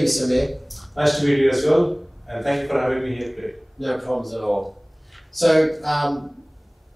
You, Sameer. Nice to meet you as well, and thank you for having me here today. No problems at all. So, um,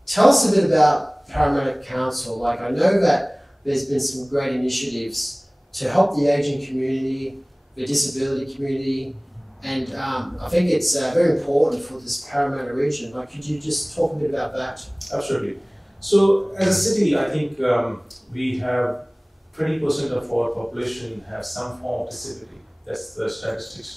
tell us a bit about Parramatta Council. Like, I know that there's been some great initiatives to help the aging community, the disability community, and um, I think it's uh, very important for this Parramatta region. Like, could you just talk a bit about that? Absolutely. So, as a city, I think um, we have 20% of our population have some form of disability. That's the statistics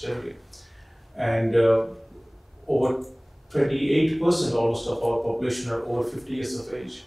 generally. And uh, over 28% almost of our population are over 50 years of age.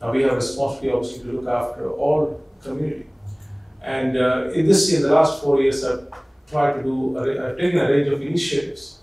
Now we have a responsibility obviously to look after all community. And uh, in this in the last four years, I've tried to do, a, I've taken a range of initiatives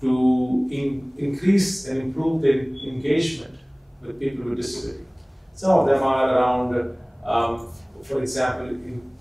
to in, increase and improve the engagement with people with disability. Some of them are around, um, for example, in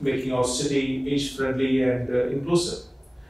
making our city age-friendly and uh, inclusive.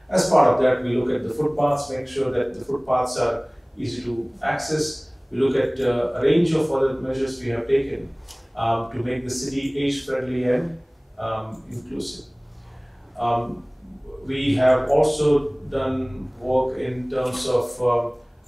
As part of that, we look at the footpaths, make sure that the footpaths are easy to access. We look at uh, a range of other measures we have taken um, to make the city age-friendly and um, inclusive. Um, we have also done work in terms of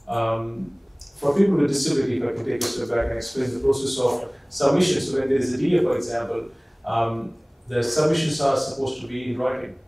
uh, um, for people with disability, if I can take a step back and explain the process of submission. So when there is a DA, for example, um, the submissions are supposed to be in writing.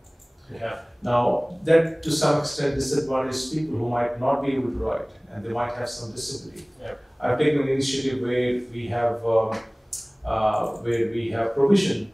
Yeah. Now, that to some extent disadvantages people who might not be able to write and they might have some disability. Yeah. I've taken an initiative where we have um, uh, where we have provision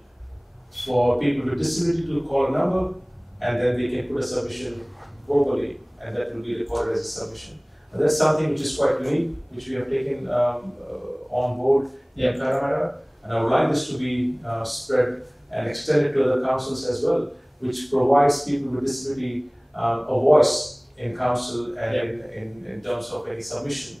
for people with disability to call a number and then they can put a submission verbally and that will be recorded as a submission. And that's something which is quite unique, which we have taken um, uh, on board yeah. in Parramatta. And I would like this to be uh, spread and extended to other councils as well, which provides people with disability uh, a voice in council and in, in, in, terms of any submission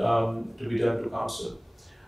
um, to be done to council.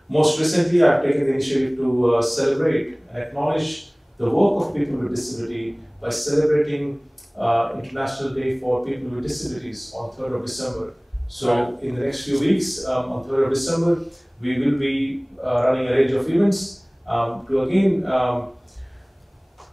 Most recently, I've taken the initiative to uh, celebrate and acknowledge the work of people with disability by celebrating uh, International Day for People with Disabilities on 3rd of December. So in the next few weeks, um, on 3rd of December, we will be uh, running a range of events um, to again um,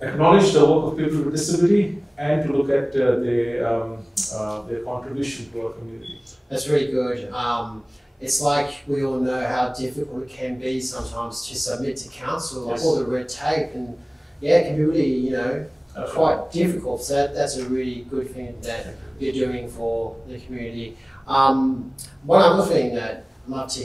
acknowledge the work of people with disability and to look at uh, their, um, uh, their contribution to our community. That's really good. Um, it's like we all know how difficult it can be sometimes to submit to council, like yes. all the red tape, and yeah, it can be really, you know, quite difficult. So that, that's a really good thing that you're doing for the community. Um, one other thing that I'd love to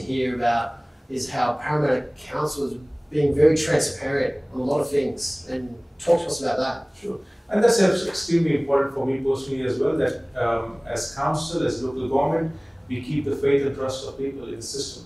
hear about is how Parramatta Council is being very transparent on a lot of things and Talk to us about that. Sure. And that's extremely important for me personally as well, that um, as council, as local government, we keep the faith and trust of people in the system.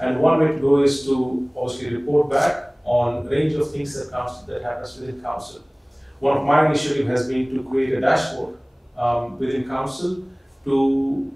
And one way to go is to obviously report back on range of things that, council, that happens within council. One of my initiative has been to create a dashboard um, within council to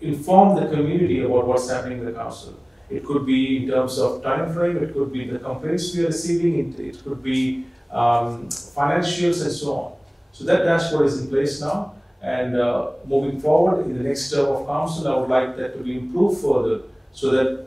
inform the community about what's happening in the council. It could be in terms of time frame, it could be the complaints we are receiving, it, it could be um, financials and so on. So that dashboard is in place now. And uh, moving forward in the next term of council, I would like that to be improved further so that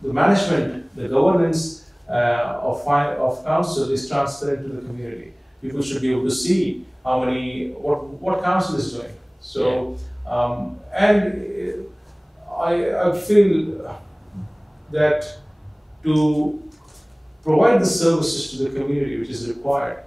the management, the governance uh, of, of council is transparent to the community. People should be able to see how many, what, what council is doing. So, um, and I, I feel that to provide the services to the community which is required.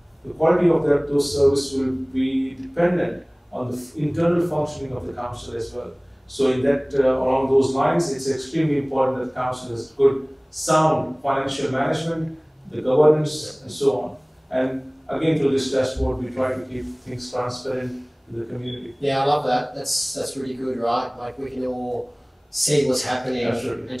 The quality of that, those services will be dependent on the internal functioning of the council as well. So in that, uh, along those lines, it's extremely important that council has good, sound financial management, the governance, and so on. And again, through this dashboard, we try to keep things transparent to the community. Yeah, I love that. That's that's really good, right? Like we can all see what's happening Absolutely. and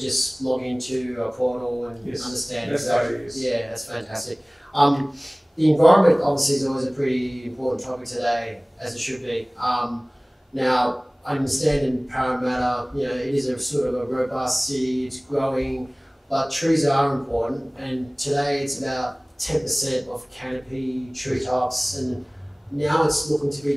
just log into a portal and yes. understand that's exactly. Yeah, that's fantastic. Um, the environment obviously is always a pretty important topic today, as it should be. Um, now, I understand in Parramatta, you know, it is a sort of a robust city, it's growing, but trees are important. And today it's about 10% of canopy treetops, and now it's looking to be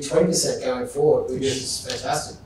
20% going forward, which yes. is fantastic.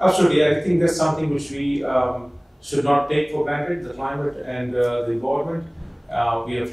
Absolutely, I think that's something which we um, should not take for granted, the climate and uh, the environment. uh, we have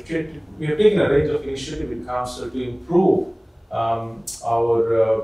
we have taken a range of initiatives in council to improve um, our uh,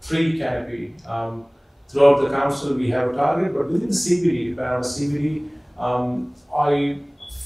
tree canopy. Um, throughout the council, we have a target, but within the CBD, around CBD, um, I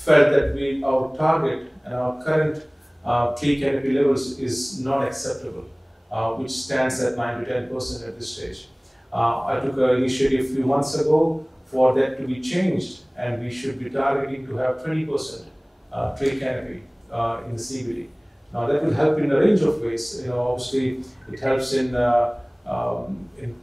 felt that we our target and our current uh, tree canopy levels is not acceptable, uh, which stands at 9 to 10 percent at this stage. Uh, I took an initiative a few months ago for that to be changed, and we should be targeting to have 20 percent uh, tree canopy uh, in the CBD. Now that will help in a range of ways. You know, obviously it helps in uh, um, in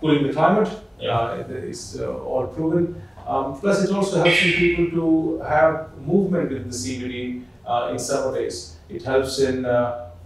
cooling the climate. Yeah. it's all proven. Um, plus, it also helps people to have movement in the CBD in summer days. It helps in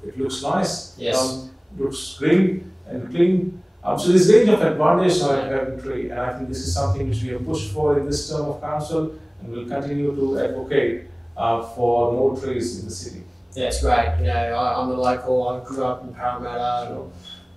it looks nice. Yes. Um, looks green and clean. Um, so this range of advantages I have in and I think this is something which we have pushed for in this term of council, and we'll continue to advocate uh, for more trees in the city. Yeah, it's great. You know, I, I'm a local. I grew up in Parramatta,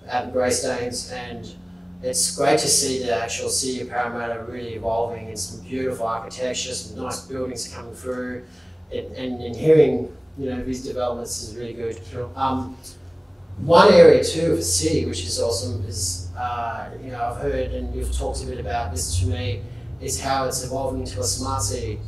out in Greystanes, and it's great to see the actual city of Parramatta really evolving and some beautiful architecture, some nice buildings coming through, and, and, and hearing you know these developments is really good. Sure. Um, one area too of the city, which is awesome, is uh, you know I've heard and you've talked a bit about this to me, is how it's evolving into a smart city,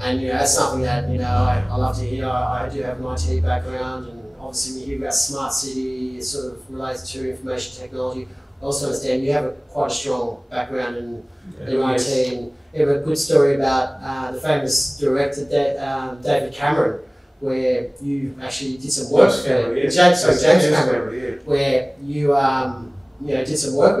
and you know that's something that you know I, I love to hear. I, I do have an IT background, and obviously when you hear about smart city, it sort of relates to information technology. Also understand you have a, quite a strong background in, in Yes. IT, and you have a good story about uh, the famous director Da- um, David Cameron, where you actually did some work. James yes. James, sorry, James yeah. where you um, you know did some work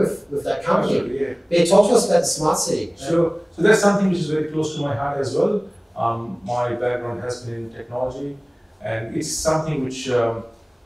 with, with that company. Absolutely, yeah. Yeah, talk to us about the smart city. Sure. So that's something which is very close to my heart as well. Um, my background has been in technology, and it's something which um,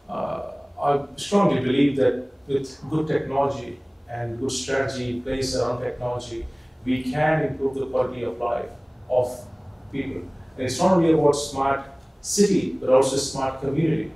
uh, I strongly believe that with good technology and good strategy in place around technology, we can improve the quality of life of people. And it's not only about smart city, but also a smart community,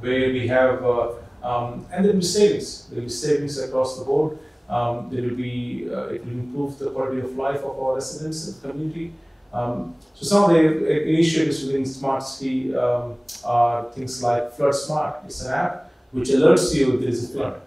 where we have, uh, um, and there will be savings. There will be savings across the board. Um, there will be, uh, it will improve the quality of life of our residents and community. Um, so some of the initiatives within Smart City um, are things like Flood Smart. It's an app which alerts you if there is a flood.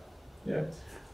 Yeah.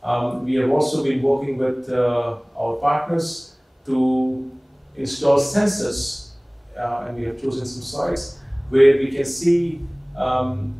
Um, we have also been working with uh, our partners to install sensors, uh, and we have chosen some sites where we can see um,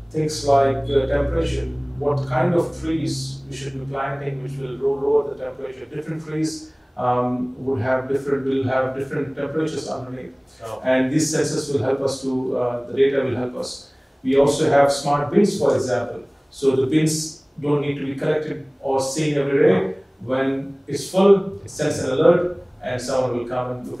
things like uh, temperature, what kind of trees we should be planting, which will low- lower the temperature. Different trees um, would have different will have different temperatures underneath, Oh. and these sensors will help us to uh, the data will help us. We also have smart bins, for example. So the bins don't need to be collected or seen every day. When it's full, it sends an alert, and someone will come and look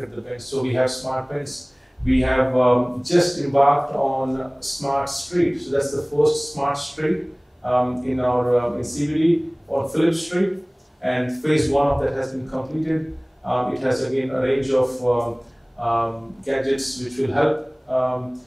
at the bins. So we have smart bins. We have um, just embarked on Smart Street. So that's the first smart street um, in our um, in CBD on Phillip Street, and phase one of that has been completed. Um, it has again a range of um, um, gadgets which will help um,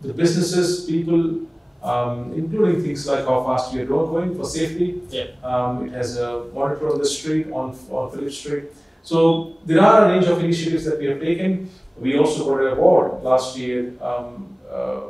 the businesses, people, um, including things like how fast your are going for safety. Yeah. Um, it has a monitor on the street on on Phillip Street. So there are a range of initiatives that we have taken. We also got an award last year, um, uh,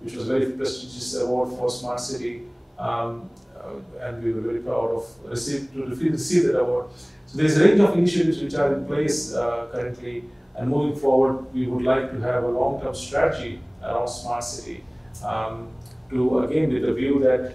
which was a very prestigious award for Smart City, um, uh, and we were very proud of receive, to receive, that award. So there is a range of initiatives which are in place uh, currently, and moving forward, we would like to have a long-term strategy around Smart City. Um, to again with the view that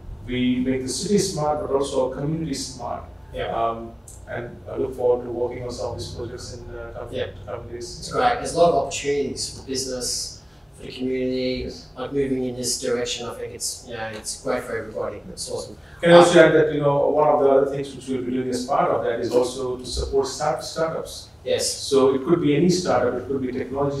we make the city smart, but also our community smart. Yeah. Um, and I look forward to working on some of these projects in uh, coming, Yeah. coming days. It's great. There's a lot of opportunities for business, for the community, like moving in this direction. I think it's you know it's great for everybody. It's awesome. Can I also add that you know one of the other things which we'll be doing as part of that is also to support start startups. Yes. So it could be any startup, it could be technology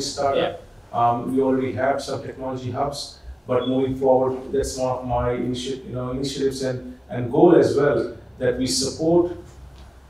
startup. Um, we already have some technology hubs, but moving forward, that's one of my initi- you know, initiatives and, and goal as well, that we support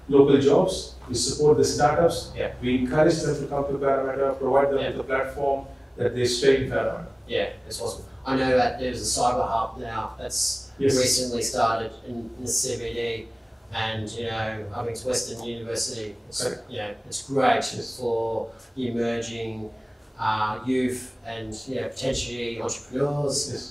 local jobs, we support the startups, Yeah. we encourage them to come to Parramatta, provide them Yeah. with a platform that they stay in Parramatta. Yeah, it's awesome. I know that there's a cyber hub now that's Yes. recently started in, in the CBD, and you know I think it's Western University. It's, Correct. you know, it's great Yes. for the emerging uh, youth and you know, potentially entrepreneurs. Yes.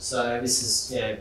So this is you know,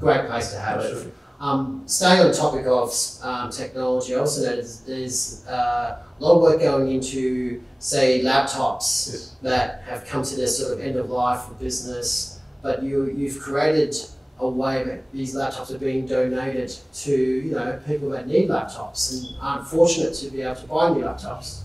great place to have it. Um, staying on the topic of um, technology, I also noticed there's uh, a lot of work going into, say, laptops Yes. that have come to their sort of end of life for business, but you, you've created a way that these laptops are being donated to, you know, people that need laptops and aren't fortunate to be able to buy new laptops.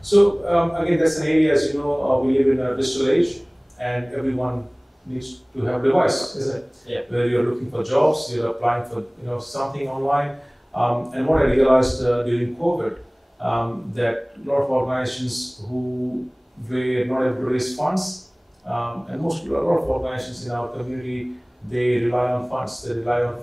So um, again, that's an area, as you know, uh, we live in a digital age, and everyone needs to have a device, isn't it? Yeah. Whether you're looking for jobs, you're applying for you know something online, um, and what I realized uh, during COVID um, that a lot of organizations who were not able to raise funds, um, and most a lot of organizations in our community they rely on funds, they rely on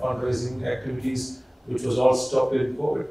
fundraising activities, which was all stopped during COVID.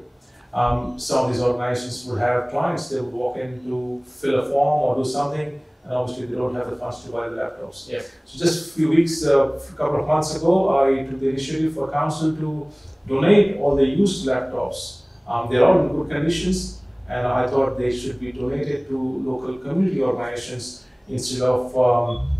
Um, some of these organizations would have clients, they would walk in to fill a form or do something, and obviously they don't have the funds to buy the laptops. Yeah. So just a few weeks, uh, a couple of months ago, I took the initiative for council to donate all the used laptops. Um, they're all in good conditions, and I thought they should be donated to local community organizations instead of um,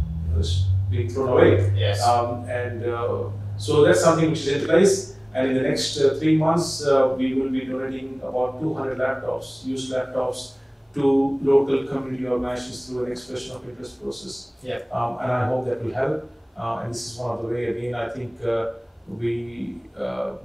being thrown away. Yes. Um, and uh, so that's something which is in place. And in the next uh, three months, uh, we will be donating about 200 laptops, used laptops, to local community organizations through an expression of interest process. Yeah. Um, and I hope that will help. Uh, and this is one of the way. Again, I think uh, we, uh,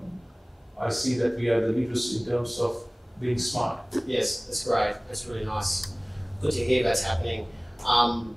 I see that we are the leaders in terms of being smart. Yes, that's great. That's really nice. Good to hear that's happening. Um,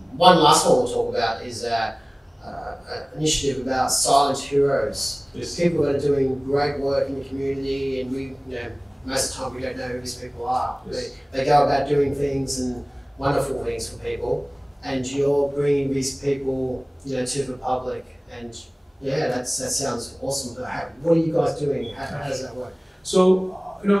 one last one we'll talk about is uh, uh, an initiative about silent heroes. Yes. People that are doing great work in the community, and we, you know, most of the time we don't know who these people are. Yes. They, they go about doing things and wonderful things for people, and you're bringing these people, you know, to the public. And yeah, that's that sounds awesome. But how, what are you guys doing? How, how does that work? So, uh, you know,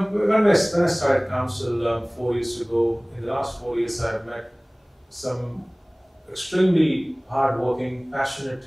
when I, when I started council um, four years ago, in the last four years, I've met some extremely hardworking, passionate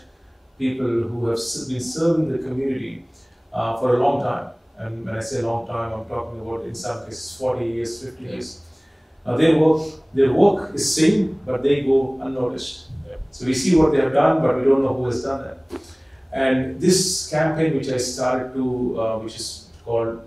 people who have been serving the community uh, for a long time. And when I say long time, I'm talking about in some cases 40 years, 50 years. Now their work, their work is seen, but they go unnoticed. Yeah. So we see what they have done, but we don't know who has done that. And this campaign, which I started to, uh, which is called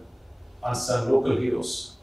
Unsung Local Heroes,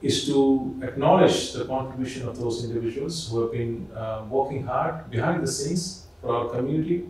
is to acknowledge the contribution of those individuals who have been uh, working hard behind the scenes for our community.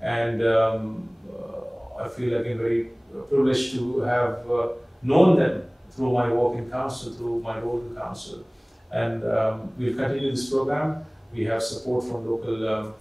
And um, uh, I feel again very privileged to have uh, known them through my work in council, through my role in council. And um, we'll continue this program. We have support from local um,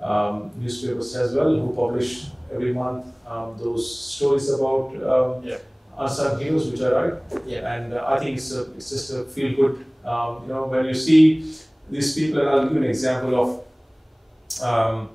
um, newspapers as well, who publish every month um, those stories about um, Yeah. unsung heroes, which I write. Yeah. And uh, I think it's, a, it's just a feel good. Um, you know, when you see these people, and I'll give you an example of um,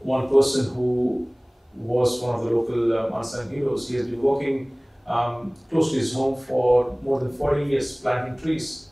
one person who was one of the local um, unsung heroes. He has been working um, close to his home for more than 40 years planting trees.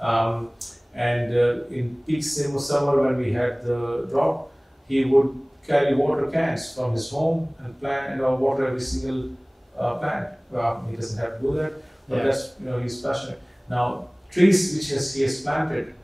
Um, and uh, in peak summer, summer when we had the drought, he would carry water cans from his home and plant, you know, water every single uh, plant. Well, he doesn't have to do that, but Yeah. that's, you know, he's passionate. Now, trees which has, he has planted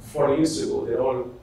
40 years ago, they're all you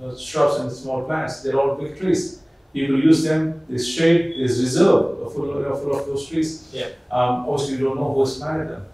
know, shrubs and small plants, they're all big trees. People use them, there's shade, there's reserve uh, full, of- full of those trees. Yeah. Um, obviously, you don't know who's planted them.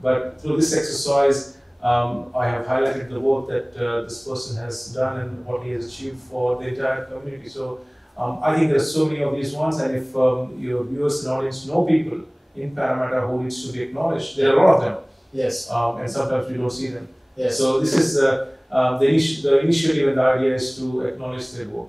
But through this exercise, um, I have highlighted the work that uh, this person has done and what he has achieved for the entire community. So um, I think there are so many of these ones, and if um, your viewers and audience know people in Parramatta who needs to be acknowledged, there are a lot of them, Yes. um, and sometimes we don't see them. Yes. So this is uh, um, the, initi- the initiative and the idea is to acknowledge their work.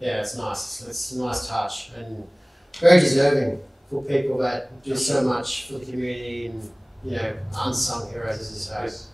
Yeah, it's nice. It's a nice touch and very deserving for people that do so much for the community and you know unsung heroes, as you say.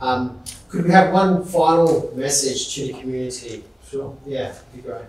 Um, could we have one final message to the community? Sure. Yeah, it'd be great.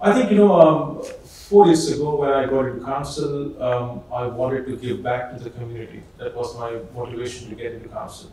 I think, you know, um, four years ago when I got into council, um, I wanted to give back to the community. That was my motivation to get into council.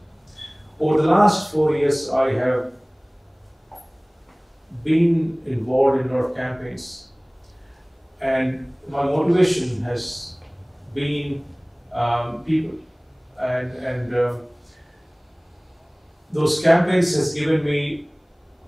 Over the last four years, I have been involved in a lot of campaigns. And my motivation has been um, people. And, and um, those campaigns has given me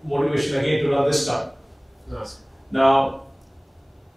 motivation again to run this time. Nice. Now,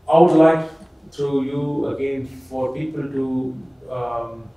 I would like through you again for people to um,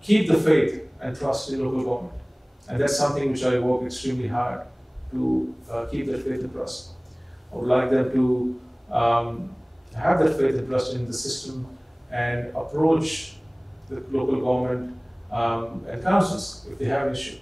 keep the faith and trust in local government. And that's something which I work extremely hard to uh, keep that faith and trust. I would like them to um, have that faith and trust in the system and approach the local government um, and councils if they have an issue.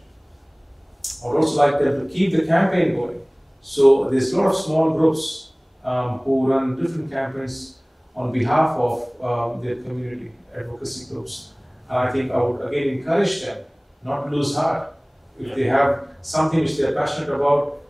I would also like them to keep the campaign going. So there's a lot of small groups um, who run different campaigns on behalf of um, their community advocacy groups. And I think I would again encourage them not to lose heart. If they have something which they're passionate about,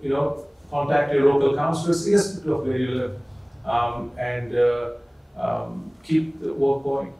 you know, contact your local councillors, irrespective of where you live, um, and uh, um, keep the work going.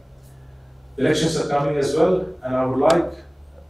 The elections are coming as well, and I would like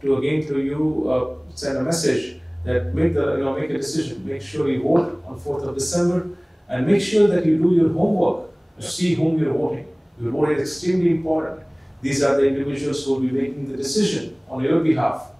to again to you uh, send a message that make the you know make a decision. Make sure you vote on 4th of December, and make sure that you do your homework to see whom you're voting. Your vote is extremely important. These are the individuals who will be making the decision on your behalf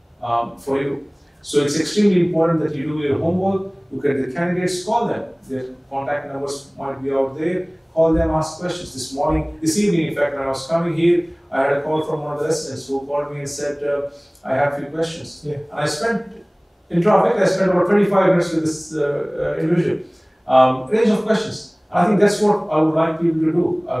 um, for you. So it's extremely important that you do your homework, look at the candidates, call them. Their contact numbers might be out there. Call them, ask questions. This morning, this evening, in fact, when I was coming here, I had a call from one of the residents who called me and said, uh, I have a few questions. Yeah. And I spent, in traffic, I spent about 25 minutes with this uh, uh, individual. Um, range of questions. I think that's what I would like people to do. I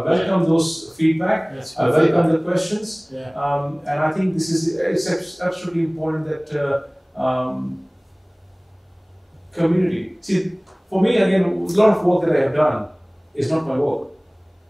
welcome those feedback. That's I good welcome feedback. the questions. Yeah. Um, and I think this is it's absolutely important that uh, um, community. See, for me again, a lot of work that I have done is not my work.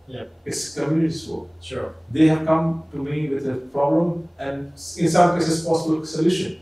Yeah. It's community's work. Sure. They have come to me with a problem and in some cases possible solution.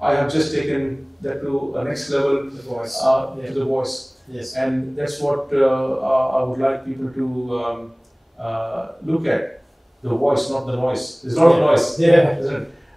I have just taken that to a next level The voice. uh, Yeah. to the voice. yes. And that's what uh, I would like people to um, uh, look at the voice, not the noise. There's a lot of noise, Yeah.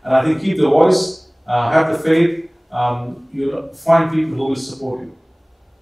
And I think keep the voice, uh, have the faith, um, you'll find people who will support you.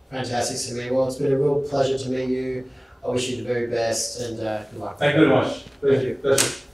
Fantastic, Sameer. Well, it's been a real pleasure to meet you. I wish you the very best and uh, good luck. Thank you very much. Thank you. Pleasure. Thank Thank you. you.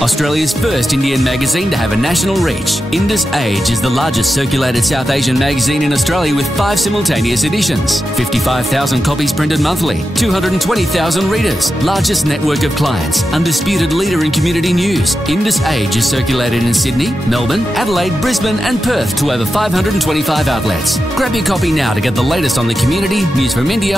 Australia's first Indian magazine to have a national reach, Indus Age is the largest circulated South Asian magazine in Australia with five simultaneous editions, 55,000 copies printed monthly, 220,000 readers, largest network of clients, undisputed leader in community news. Indus Age is circulated in Sydney, Melbourne, Adelaide, Brisbane, and Perth to over 525 outlets. Grab your copy now to get the latest on the community, news from India,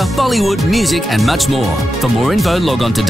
Bollywood, music, and much more. For more info, log on to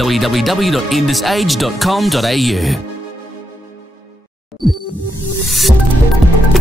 www.indusage.com.au.